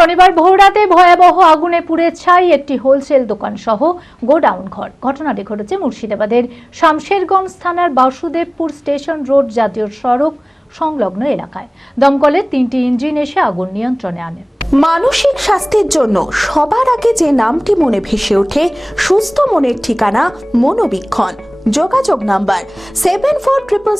শনিবার ভোররাতে ভয়াবহ আগুনে পুড়ে ছাই একটি হোলসেল দোকান সহ গোডাউন ঘর। ঘটনাটি ঘটেছে মুর্শিদাবাদের শামশেরগঞ্জ থানার বাসুদেবপুর স্টেশন রোড জাতীয় সড়ক সংলগ্ন এলাকায়। দমকলের তিনটি ইঞ্জিন এসে আগুন নিয়ন্ত্রণে আনে। মানসিক স্বাস্থ্যের জন্য সবার আগে যে নামটি মনে ভেসে ওঠে, সুস্থ মনের ঠিকানা মনোবীক্ষণ। যোগাযোগ number seven four triple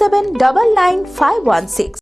seven double nine five one six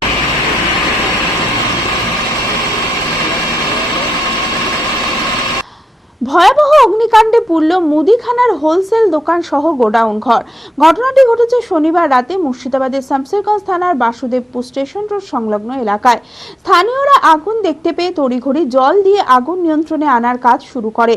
ভয়াবহ অগ্নিকাণ্ডে পুড়ল মুদিখানার হোলসেল দোকান সহ গোডাউন ঘর। ঘটনাটি ঘটেছে শনিবার রাতে মুর্শিদাবাদের শামসেরগঞ্জ থানার বাসুদেবপুর স্টেশন রোড সংলগ্ন এলাকায়। স্থানীয়রা আগুন দেখতে পেয়ে তড়িঘড়ি জল দিয়ে আগুন নিয়ন্ত্রণে আনার কাজ শুরু করে।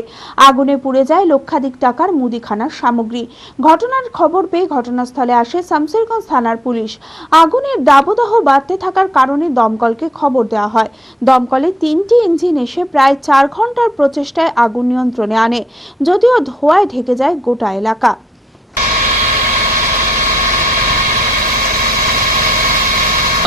আগুনে পুড়ে যায় লক্ষাধিক টাকার মুদিখানার সামগ্রী। ঘটনার খবর পেয়ে ঘটনাস্থলে আসে শামসেরগঞ্জ থানার পুলিশ। আগুনের দাবদাহ বাড়তে থাকার কারণে দমকলকে খবর দেওয়া হয়। দমকলে তিনটি ইঞ্জিন এসে প্রায় চার ঘণ্টার প্রচেষ্টায় আগুন নিয়ন্ত্রণে আনে, যদিও ধোঁয়ায় ঢেকে যায় গোটা এলাকা।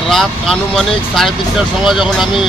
রাত আনুমানিক সাড়ে তিনটার সময় যখন আমি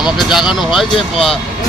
আমাকে জাগানো হয় যে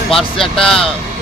পার্শ্বে একটা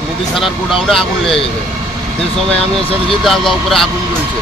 মুদিখানার গোডাউনে আগুন লেগে গেছে। সেই সময় আমি এসে দেখি দাদা উপরে আগুন জ্বলছে।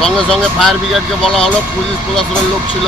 সঙ্গে সঙ্গে ফায়ার ব্রিগেডকে বলা হলো, পুলিশ প্রশাসনের লোক ছিল।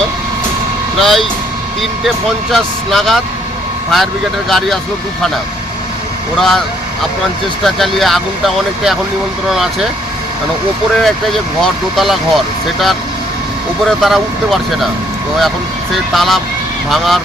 প্রায় তিনটে পঞ্চাশ নাগাদ ফায়ার ব্রিগেডের গাড়ি আসলো দুখানা। ওরা আপ্রাণ চেষ্টা চালিয়ে আগুনটা অনেকটা এখন নিমন্ত্রণ আছে। কারণ ওপরের একটা যে ঘর দোতলা ঘর সেটার উপরে তারা উঠতে পারছে না। তো এখন সে তালা ভাঙার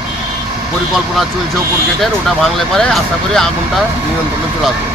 পরিকল্পনা চলছে ওপর গেটের ওটা ভাঙলে পরে আশা করি আগুনটা নিয়ন্ত্রণে চলে আসবে।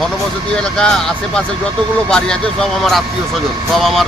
ঘনবসতি এলাকা আশেপাশে যতগুলো বাড়ি আছে সব আমার আত্মীয় স্বজন সব আমার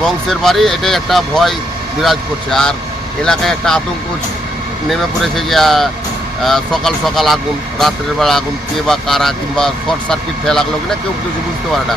বংশের বাড়ি এটাই একটা ভয় বিরাজ করছে। আর এলাকায় একটা আতঙ্ক নেমে পড়েছে যে সকাল সকাল আগুন, রাত্রের বেলা আগুন কে বা কারা কিংবা শর্ট সার্কিট ফেলা লাগল কিনা কেউ কিছু বুঝতে পারে না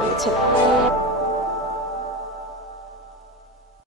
네, 모르겠지만.